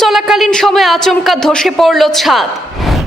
চলাকালীন সময় আচমকা ধসে পড়ল ছাদ।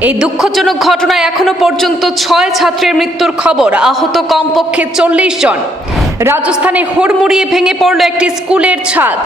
এই দুঃখজনক ঘটনায় এখনও পর্যন্ত ছয় ছাত্রের মৃত্যুর খবর। আহত কমপক্ষে চল্লিশ জন। রাজস্থানে হুড়মুড়িয়ে ভেঙে পড়ল একটি স্কুলের ছাদ।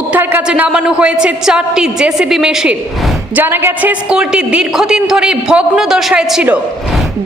উদ্ধার কাজে নামানো হয়েছে চারটি জেসিবি মেশিন। জানা গেছে, স্কুলটি দীর্ঘদিন ধরে ভগ্ন দশায় ছিল।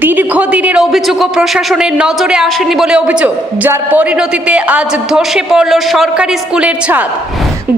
দীর্ঘদিনের অভিযোগও প্রশাসনের নজরে আসেনি বলে অভিযোগ, যার পরিণতিতে আজ ধসে পড়ল সরকারি স্কুলের ছাদ।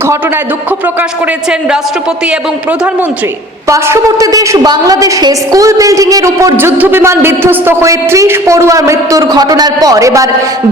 ঘটনায় দুঃখ প্রকাশ করেছেন রাষ্ট্রপতি এবং প্রধানমন্ত্রী। পার্শ্ববর্তী দেশ বাংলাদেশে স্কুল বিল্ডিং এর উপর যুদ্ধ বিমান বিধ্বস্ত হয়ে ত্রিশ পড়ুয়ার মৃত্যুর ঘটনার পর এবার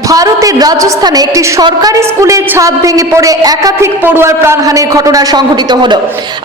ভারতের রাজস্থানে একটি সরকারি স্কুলের ছাদ ভেঙে পড়ে একাধিক পড়ুয়ার প্রাণহানির ঘটনা সংঘটিত হলো।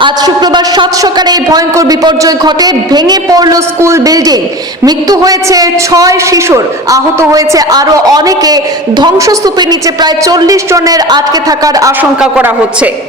আজ শুক্রবার সাত সকালে ভয়ঙ্কর বিপর্যয় ঘটে, ভেঙে পড়ল স্কুল বিল্ডিং। মৃত্যু হয়েছে ছয় শিশুর, আহত হয়েছে আরও অনেকে। ধ্বংসস্তূপের নিচে প্রায় চল্লিশ জনের আটকে থাকার আশঙ্কা করা হচ্ছে।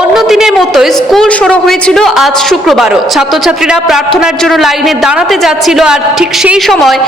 অন্য দিনের মতোই স্কুল শুরু হয়েছিল আজ শুক্রবারও। ছাত্রছাত্রীরা প্রার্থনার জন্য লাইনে দাঁড়াতে যাচ্ছিল আর ঠিক সেই সময়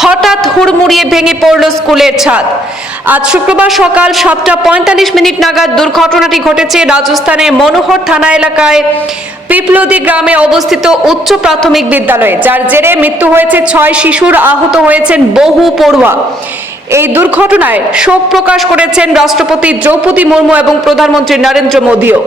হঠাৎ হুড়মুড়িয়ে ভেঙে পড়ল স্কুলের ছাদ। আজ শুক্রবার সকাল সাতটা পঁয়তাল্লিশ মিনিট নাগাদ দুর্ঘটনাটি ঘটেছে রাজস্থানের মনোহর থানা এলাকায় পিপলদি গ্রামে অবস্থিত উচ্চ প্রাথমিক বিদ্যালয়ে। যার জেরে মৃত্যু হয়েছে ছয় শিশুর, আহত হয়েছেন বহু পড়ুয়া। এই দুর্ঘটনায় শোক প্রকাশ করেছেন রাষ্ট্রপতি দ্রৌপদী মুর্মু এবং প্রধানমন্ত্রী নরেন্দ্র মোদীও।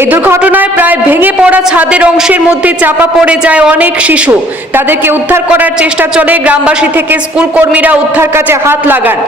এই দুর্ঘটনায় প্রায় ভেঙে পড়া ছাদের অংশের মধ্যে চাপা পড়ে যায় অনেক শিশু। তাদেরকে উদ্ধার করার চেষ্টা চলে গ্রামবাসী থেকে স্কুল কর্মীরা উদ্ধার কাজে হাত লাগান।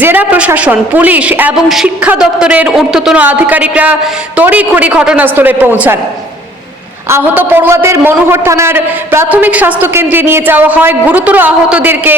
জেলা প্রশাসন, পুলিশ এবং শিক্ষা দপ্তরের ঊর্ধ্বতন আধিকারিকরা তড়িঘড়ি ঘটনাস্থলে পৌঁছান। আহত পড়ুয়াদের মনোহর থানার প্রাথমিক স্বাস্থ্য কেন্দ্রে নিয়ে যাওয়া হয়। গুরুতর আহতদেরকে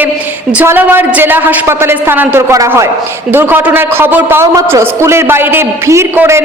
ঝালাওয়াড় জেলা হাসপাতালে স্থানান্তর করা হয়। দুর্ঘটনার খবর পাওয়া মাত্র স্কুলের বাইরে ভিড় করেন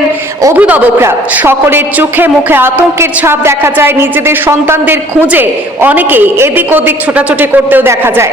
অভিভাবকরা। সকলের চোখে মুখে আতঙ্কের ছাপ দেখা যায়। নিজেদের সন্তানদের খুঁজে অনেকেই এদিক ওদিক ছোটাছুটি করতেও দেখা যায়।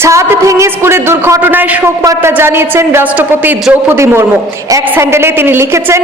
ছাদ ভেঙে স্কুলের দুর্ঘটনায় শোক বার্তা জানিয়েছেন রাষ্ট্রপতি দ্রৌপদী মুর্মু। এক স্যান্ডেলে তিনি লিখেছেন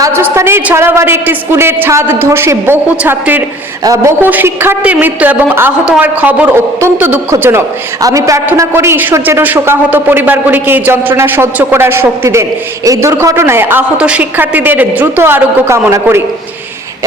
রাজস্থানের ঝালাওয়াড়ে একটি স্কুলের ছাদ ধসে বহু ছাত্রীর বহু শিক্ষার্থীর মৃত্যু এবং আহত হওয়ার খবর অত্যন্ত দুঃখজনক। আমি প্রার্থনা করি ঈশ্বর যেন শোকাহত পরিবারগুলিকে এই যন্ত্রণা সহ্য করার শক্তি দেন। এই দুর্ঘটনায় আহত শিক্ষার্থীদের দ্রুত আরোগ্য কামনা করি।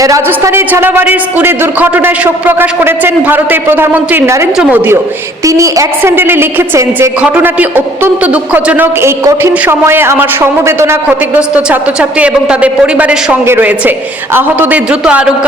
রাজস্থানের ঝালাবাড়ির স্কুলে দুর্ঘটনায় শোক প্রকাশ করেছেন ভারতের প্রধানমন্ত্রী নরেন্দ্র মোদীও। তিনি এক স্যান্ডেলে লিখেছেন যে, ঘটনাটি অত্যন্ত দুঃখজনক। এই কঠিন সময়ে আমার সমবেদনা ক্ষতিগ্রস্ত ছাত্রছাত্রী এবং তাদের পরিবারের সঙ্গে রয়েছে। আহতদের দ্রুত আরোগ্য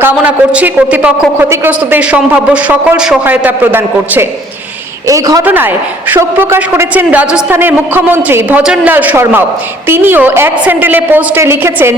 কামনা করছি। কর্তৃপক্ষ ক্ষতিগ্রস্তদের সম্ভাব্য সকল সহায়তা প্রদান করছে। এই ঘটনায় শোক প্রকাশ করেছেন রাজস্থানের মুখ্যমন্ত্রী ভজনলাল শর্মাও তিনিও এক স্যান্ডেলে পোস্টে লিখেছেন,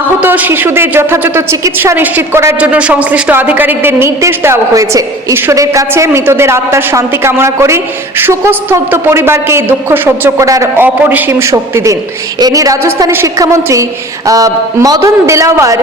আহত শিশুদের যথাযথ চিকিৎসা নিশ্চিত করার জন্য সংশ্লিষ্ট আধিকারিকদের নির্দেশ দেওয়া হয়েছে। ঈশ্বরের কাছে মৃতদের আত্মার শান্তি কামনা করে। শোকস্তব্ধ পরিবারকে দুঃখ সহ্য করার অপরিসীম শক্তি দিন। এ নিয়ে রাজস্থানের শিক্ষামন্ত্রী মদন দেলাওয়ার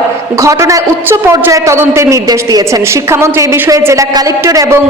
ঘটনায় উচ্চ পর্যায়ে তদন্তের নির্দেশ দিয়েছেন। শিক্ষামন্ত্রী এই বিষয়ে জেলা কালেক্টর এবং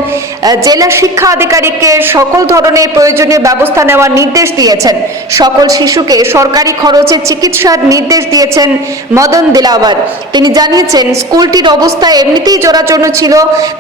জেলা শিক্ষা আধিকারিককে সকল ধরনের প্রয়োজনীয় ব্যবস্থা নেওয়ার নির্দেশ দিয়েছেন। সকল শিশুকে সরকারি খরচে চিকিৎসার নির্দেশ দিয়েছেন মদন দিলাওয়ার তিনি জানিয়েছেন, স্কুলটির অবস্থা এমনিতেই জোরাজন্য ছিল,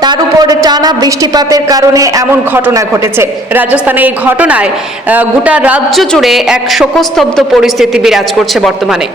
তার উপর টানা বৃষ্টিপাতের কারণে এমন ঘটনা ঘটেছে। রাজস্থানে এই ঘটনায় গোটা রাজ্য জুড়ে এক শোকস্তব্ধ পরিস্থিতি বিরাজ করছে বর্তমানে।